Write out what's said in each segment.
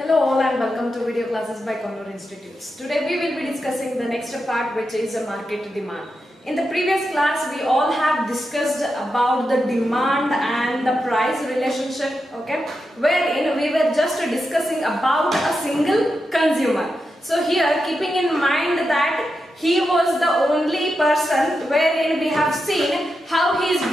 Hello all and welcome to video classes by Konnur Institutes. Today we will be discussing the next part which is a market demand. In the previous class we all have discussed about the demand and the price relationship okay wherein we were just discussing about a single consumer. So here keeping in mind that he was the only person wherein we have seen how his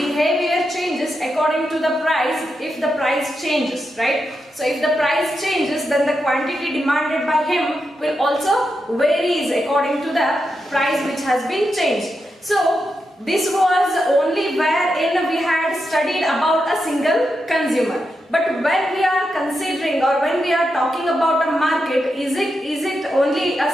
behavior changes according to the price if the price changes right? So if the price changes then the quantity demanded by him will also varies according to the price which has been changed. So this was only wherein we had studied about a single consumer. But when we are considering or when we are talking about a market, is it is it only a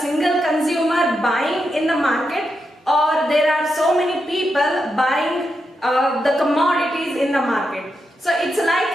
single consumer buying in the market or there are so many people buying uh, the commodities in the market? So it's like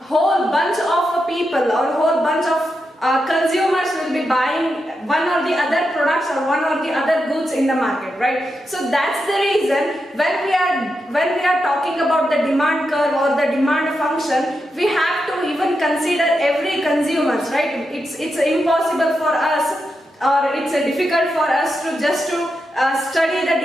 a whole bunch of people or whole bunch of uh, consumers will be buying one or the other products or one or the other goods in the market right so that's the reason when we are when we are talking about the demand curve or the demand function we have to even consider every consumers right it's it's impossible for us or it's difficult for us to just to uh, study the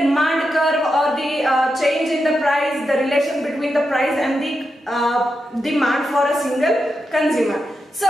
demand curve or the uh, change in the price the relation between the price and the uh, demand for a single consumer so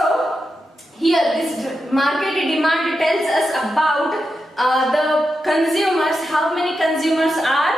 here this market demand tells us about uh, the consumers, how many consumers are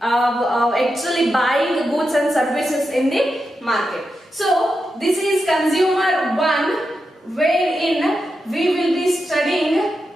uh, actually buying goods and services in the market. So this is consumer 1 wherein we will be studying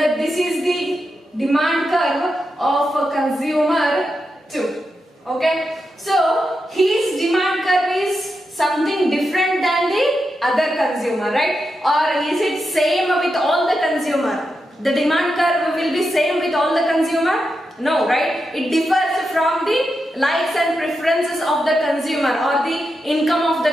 and this is the demand curve of a consumer 2. Okay. So his demand curve is something different than the other consumer, right? Or is it same with all the consumer? The demand curve will be same with all the consumer? No, right? It differs from the likes and preferences of the consumer or the income of the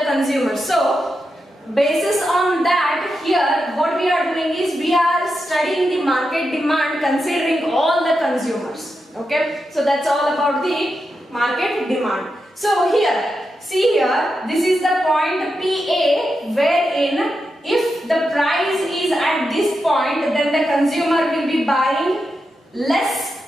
consumer. So, basis on that here what we are doing is we are studying the market demand considering all the consumers. Okay? So, that's all about the market demand. So, here See here, this is the point PA wherein if the price is at this point then the consumer will be buying less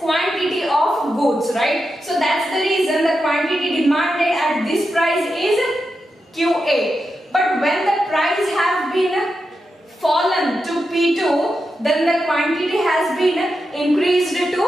quantity of goods, right? So that's the reason the quantity demanded at this price is QA. But when the price has been fallen to P2, then the quantity has been increased to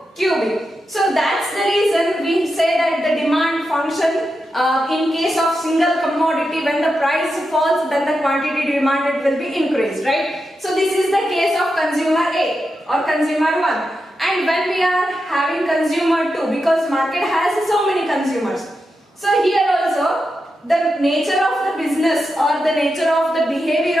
QB. So that's the reason we say that the demand function uh, in case of single commodity when the price falls then the quantity demanded will be increased right? So this is the case of consumer A or consumer 1 and when we are having consumer 2 because market has so many consumers. So here also the nature of the business or the nature of the behavior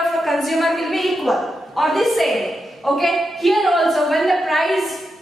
of a consumer will be equal or the same okay here also when the price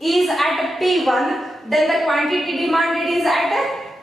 is at P1 then the quantity demanded is at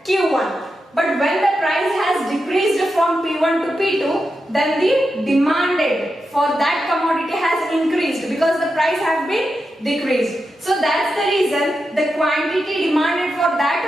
Q1. But when the price has decreased from P1 to P2, then the demanded for that commodity has increased because the price has been decreased. So that's the reason the quantity demanded for that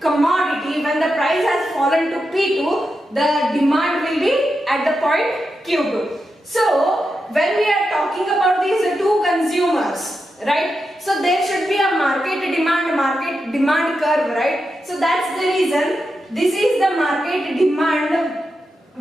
commodity when the price has fallen to P2, the demand will be at the point Q2. So when we are talking about these two consumers, right? So there should be a market demand, market demand curve, right? So that's the reason this is the market demand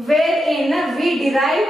wherein we derive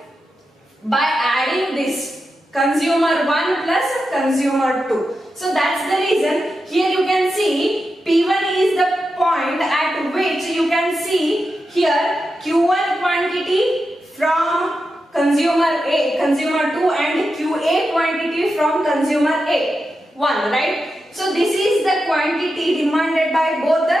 by adding this consumer 1 plus consumer 2. So that's the reason here you can see P1 is the point at which you can see here Q1 quantity from consumer A, consumer 2 and QA quantity from consumer A, 1, right? So this is the quantity demanded by both the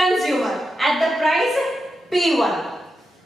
consumer at the price P1.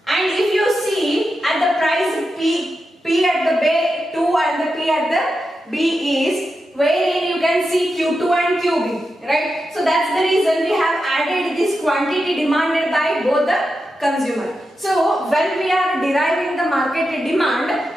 And if you see at the price P, P at the B2 and the P at the B is wherein you can see Q2 and QB, right? So that's the reason we have added this quantity demanded by both the consumer. So when we are deriving the market demand,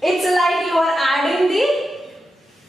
it's like you are adding the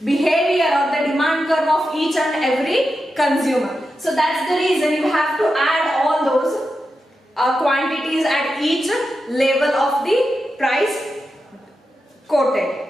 behavior or the demand curve of each and every consumer. So that's the reason you have to add all those uh, quantities at each level of the price quoted.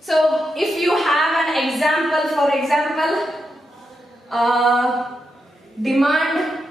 So if you have example, for example, uh, demand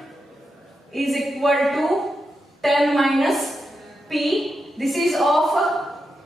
is equal to 10 minus P. This is of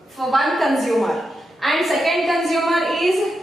for one consumer and second consumer is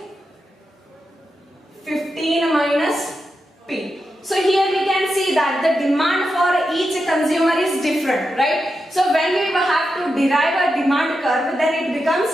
15 minus P. So here we can see that the demand for each consumer is different, right? So when we have to derive a demand curve, then it becomes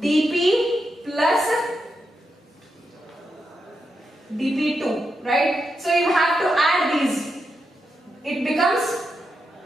dP plus dP2, right? So you have to add these. It becomes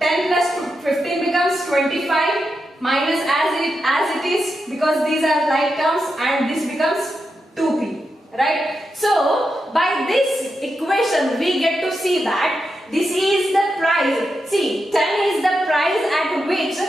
10 plus 15 becomes 25 minus as it as it is because these are like terms and this becomes 2p right so by this equation we get to see that this is the price see 10 is the price at which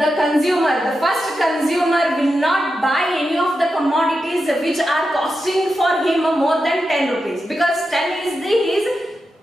the consumer the first consumer will not buy any of the commodities which are costing for him more than 10 rupees because 10 is the his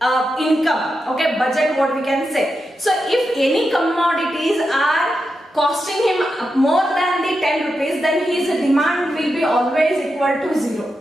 uh, income okay budget what we can say so if any commodities are costing him more than the 10 rupees then his demand will be always equal to zero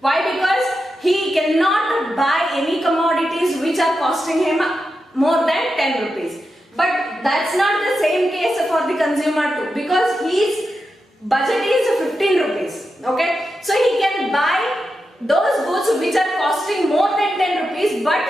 why? Because he cannot buy any commodities which are costing him more than 10 rupees. But that's not the same case for the consumer two because his budget is 15 rupees. Okay. So he can buy those goods which are costing more than 10 rupees but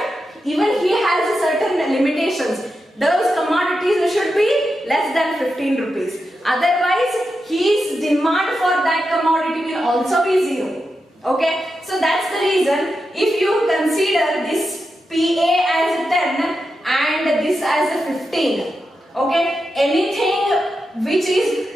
even he has certain limitations. Those commodities should be less than 15 rupees. Otherwise his demand for that commodity will also be zero. Okay, so that's the reason if you consider this PA as 10 and this as 15. Okay, anything which is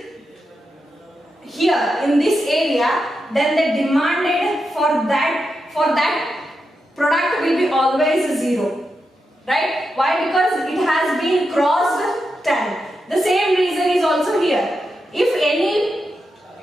here in this area then the demanded for that for that product will be always zero right why because it has been crossed 10 the same reason is also here if any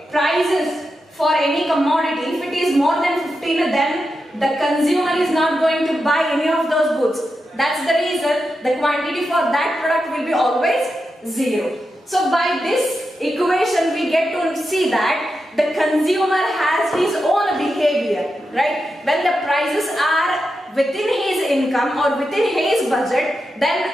prices for any commodity, if it is more than 15, then the consumer is not going to buy any of those goods. That's the reason the quantity for that product will be always zero. So by this equation, we get to see that the consumer has his own behavior, right? When the prices are within his income or within his budget, then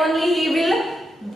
only he will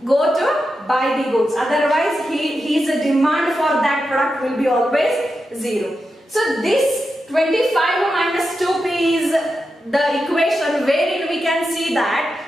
go to buy the goods. Otherwise, he, his demand for that product will be always 0. So this 25 minus 2p is the equation wherein we can see that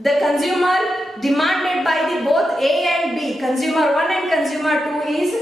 the consumer demanded by the both A and B, consumer 1 and consumer 2 is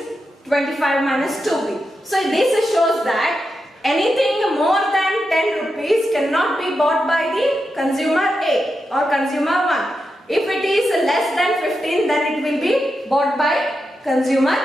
25 minus 2B. So this shows that anything more than 10 rupees cannot be bought by the consumer A or consumer 1. If it is less than 15 then it will be bought by consumer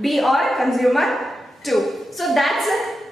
B or consumer 2. So that's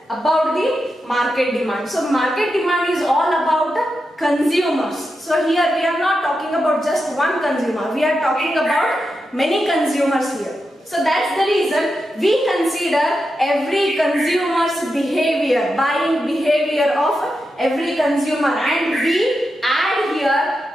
about the market demand. So market demand is all about consumers. So here we are not talking about just one consumer. We are talking about many consumers here. So that's the reason we consider every consumer's behavior, buying behavior of every consumer and we add here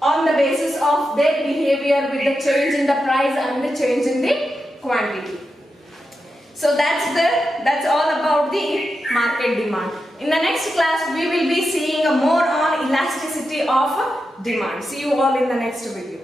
on the basis of their behavior with the change in the price and the change in the quantity. So that's the that's all about the market demand. In the next class we will be seeing more on elasticity of demand. See you all in the next video.